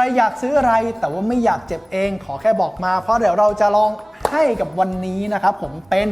รอยากซื้ออะไรแต่ว่าไม่อยากเจ็บเองขอแค่บอกมา เพราะเดี๋ยวเราจะลองให้กับวันนี้นะครับ ผมเป็น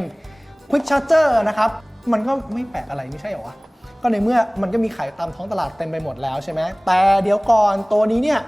Quick Charger นะครับ มันก็ไม่แปลกอะไรไม่ใช่หรอวะ ก็ในเมื่อมันก็มีขายตามท้องตลาดเต็มไปหมดแล้วใช่ไหมแต่เดี๋ยวก่อนตัวนี้เนี่ย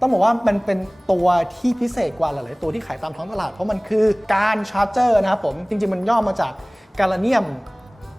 ต้องบอกว่ามันเป็นตัวที่พิเศษกว่าหลายๆตัวที่ขายตามท้องตลาด เพราะมันคือการชาร์จเจอร์นะครับผมจริงๆมันย่อมาจากการเนียม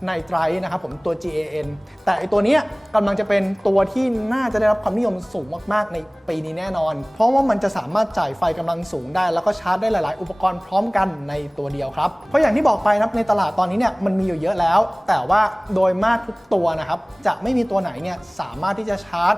ไนไตรนะครับผมตัว GAN แต่ไอตัวนี้กำลังจะเป็นตัวที่น่าจะได้รับความนิยมสูงมากๆ ในปีนี้แน่นอน เพราะว่ามันจะสามารถจ่ายไฟกำลังสูงได้ แล้วก็ชาร์จได้หลาย ๆ อุปกรณ์พร้อมกันในตัวเดียวครับ เพราะอย่างที่บอกไปนะครับในตลาดตอนนี้เนี่ยมันมีอยู่เยอะแล้ว แต่ว่าโดยมากทุกตัวนะครับจะไม่มีตัวไหนเนี่ยสามารถที่จะชาร์จ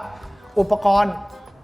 อุปกรณ์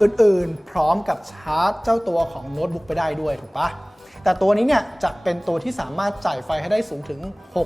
อื่น ๆ พร้อมกับชาร์จ เจ้าตัวของโน้ตบุ๊กไปได้ด้วยถูกปะแต่ตัวนี้เนี่ยจะเป็นตัวที่สามารถจ่ายไฟให้ได้สูงถึง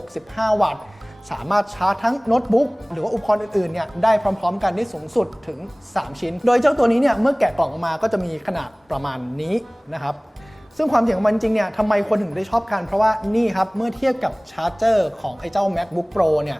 65 วัตต์ สามารถชาร์จทั้งโน้ตบุ๊กหรือว่าอุปกรณ์อื่นๆเนี่ยได้พร้อมๆ กันได้สูงสุดถึง 3 ชิ้น โดยเจ้าตัวนี้เนี่ยเมื่อแกะกล่องออกมาก็จะมีขนาดประมาณนี้นะครับซึ่งความเจ๋งของมันจริงเนี่ยทำไมคนถึงได้ชอบกัน เพราะว่านี่ครับเมื่อเทียบกับชาร์จเจอร์ของไอ้เจ้า MacBook Pro เนี่ย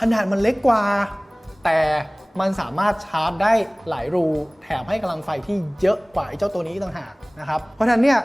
ขนาดมันเล็กกว่า แต่มันสามารถชาร์จได้หลายรู แถมให้กำลังไฟที่เยอะกว่าไอ้เจ้าตัวนี้ต่างหากนะครับเพราะฉะนั้นเนี่ย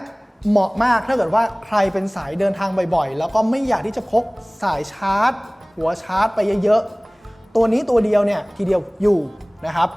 เหมาะมากถ้าเกิดว่าใครเป็นสายเดินทางบ่อยๆ แล้วก็ไม่อยากที่จะพกสายชาร์จ หัวชาร์จไปเยอะๆ ตัวนี้ตัวเดียวเนี่ยทีเดียวอยู่นะครับ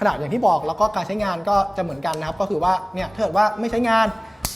ขนาดอย่างที่บอกแล้วก็การใช้งานก็จะเหมือนกันนะครับ ก็คือว่าเนี่ยถ้าเกิดว่าไม่ใช้งาน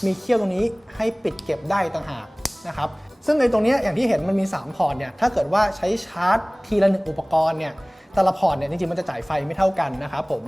มีเขี้ยวตรงนี้ให้ปิดเก็บได้ต่างหากนะครับซึ่งในตรงนี้อย่างที่เห็นมันมี 3 พอร์ตเนี่ยถ้าเกิดว่าใช้ชาร์จทีละหนึ่งอุปกรณ์เนี่ยแต่ละพอร์ตเนี่ยจริงๆมันจะจ่ายไฟไม่เท่ากันนะครับผม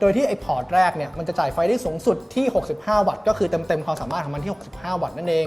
โดยที่ไอ้พอร์ตแรกเนี่ยมันจะจ่ายไฟได้สูงสุดที่ 65 วัตต์ก็คือเต็มๆความสามารถของมันที่ 65 วัตต์นั่นเอง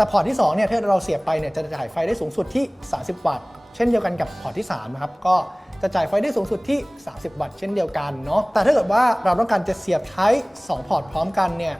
แต่พอร์ตที่2เนี่ยถ้าเราเสียบไปเนี่ยจะจ่ายไฟได้สูงสุดที่ 30 วัตต์ เช่นเดียวกันกับพอร์ตที่3นะครับก็จะจ่ายไฟได้สูงสุดที่ 30 วัตต์เช่นเดียวกันเนาะแต่ถ้าเกิดว่าเราต้องการจะเสียบใช้2พอร์ตพร้อมกันเนี่ย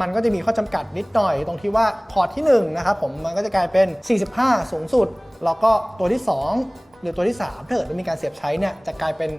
มันก็จะมีข้อจำกัดนิดหน่อยตรงที่ว่าพอร์ตที่1นะครับผมมันก็จะกลายเป็น 45 สูงสุด แล้วก็ตัวที่ 2 หรือตัวที่3ถ้าเกิดมีการเสียบใช้เนี่ยจะกลายเป็น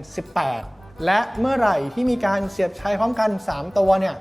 18 และเมื่อไหร่ที่มีการเสียบใช้พร้อมกัน 3 ตัวเนี่ย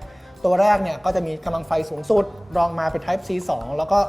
ตัวแรกเนี่ยก็จะมีกำลังไฟสูงสุด รองมาเป็น Type C 2แล้วก็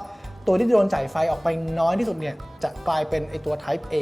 ตัวที่โดนจ่ายไฟออกไปน้อยที่สุดเนี่ยจะกลายเป็นไอตัว Type A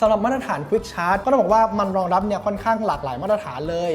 สำหรับมาตรฐาน Quick Charge ก็ต้องบอกว่ามันรองรับเนี่ยค่อนข้างหลากหลายมาตรฐานเลย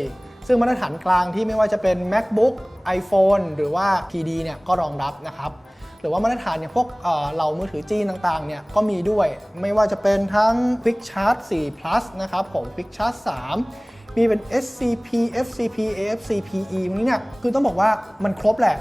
ซึ่งมาตรฐานกลางที่ไม่ว่าจะเป็น MacBook iPhone หรือว่า PD เนี่ยก็รองรับนะครับหรือว่ามาตรฐานเนี่ยพวกเอ่อเหล่ามือถือจีนต่างๆเนี่ยก็มีด้วย ไม่ว่าจะเป็นทั้ง Quick Charge 4 plus นะครับผม Quick Charge 3 มีเป็น SCP FCP AFCPE พวกนี้เนี่ยคือต้องบอกว่ามันครบแหละ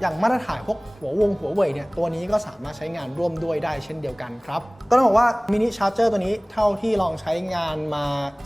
อย่างมาตรฐานพวกหัววงหัวเว่ยเนี่ยตัวนี้ก็สามารถใช้งานร่วมด้วยได้เช่นเดียวกันครับ ก็ต้องบอกว่ามินิชาร์เจอร์ตัวนี้เท่าที่ลองใช้งานมา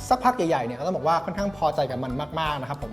สักพักใหญ่ๆเนี่ยก็ต้องบอกว่าค่อนข้างพอใจกับมันมากๆนะครับผม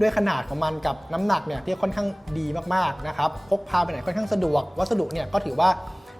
ด้วยขนาดของมันกับน้ำหนักเนี่ยที่ค่อนข้างดีมากๆนะครับพกพาไปไหนค่อนข้างสะดวกวัสดุเนี่ยก็ถือว่า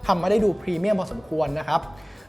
ทำมาได้ดูพรีเมียมพอสมควรนะครับ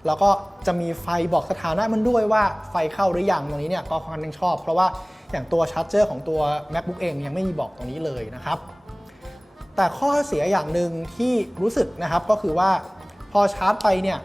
แล้วก็จะมีไฟบอกสถานะมันด้วยว่าไฟเข้าหรือยังตรงนี้เนี่ยก็ค่อนข้างชอบ เพราะว่าอย่างตัวชาร์จเจอร์ของตัว macbook เองยังไม่มีบอกตรงนี้เลยนะครับแต่ข้อเสียอย่างหนึ่งที่รู้สึกนะครับก็คือว่าพอชาร์จไปเนี่ย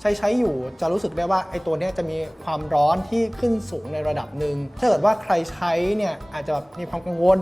ใช้ใช้อยู่จะรู้สึกได้ว่าไอ้ตัวนี้จะมีความร้อนที่ขึ้นสูงในระดับหนึ่งถ้าเกิดว่าใครใช้เนี่ยอาจจะแบบมีความกังวล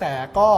แต่ก็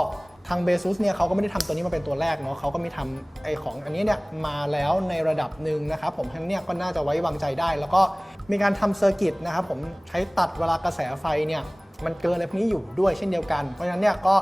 ทางเบซูสเนี่ยเขาก็ไม่ได้ทำตัวนี้มาเป็นตัวแรกเนาะเขาก็มีทำไอของอันนี้เนี่ยมาแล้วในระดับหนึ่งนะครับผมทั้นเนี่ยก็น่าจะไว้วางใจได้ แล้วก็มีการทำเซอร์กิตนะครับผมใช้ตัดเวลากระแสไฟเนี่ยมันเกินอะไรพวกนี้อยู่ด้วยเช่นเดียวกัน เพราะฉะนั้นเนี่ยก็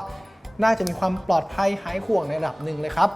น่าจะมีความปลอดภัยหายห่วงในระดับหนึ่งเลยครับ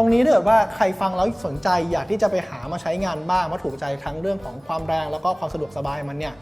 รงนี้ถ้าเกิดว่าใครฟังแล้วสนใจอยากที่จะไปหามาใช้งานบ้างว่าถูกใจทั้งเรื่องของความแรงแล้วก็ความสะดวกสบายมันเนี่ย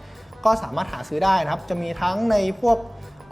ก็สามารถหาซื้อได้นะครับ จะมีทั้งในพวก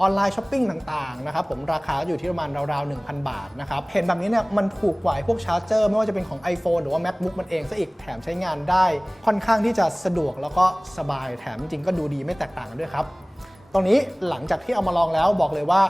ออนไลน์ช้อปปิ้งต่างๆนะครับผมราคาอยู่ที่ประมาณราวๆ 1,000 บาทนะครับเห็นแบบนี้เนี่ยมันถูกกว่าไอพวกชาร์จเจอร์ไม่ว่าจะเป็นของ iPhone หรือว่า MacBook มันเองซะอีกแถมใช้งานได้ ค่อนข้างที่จะสะดวกแล้วก็สบายแถมจริงก็ดูดีไม่แตกต่างกันด้วยครับ ตรงนี้หลังจากที่เอามาลองแล้วบอกเลยว่า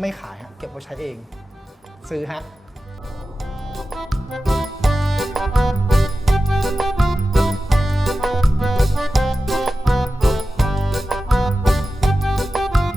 ไม่ขายฮะเก็บไว้ใช้เอง ซื้อฮะ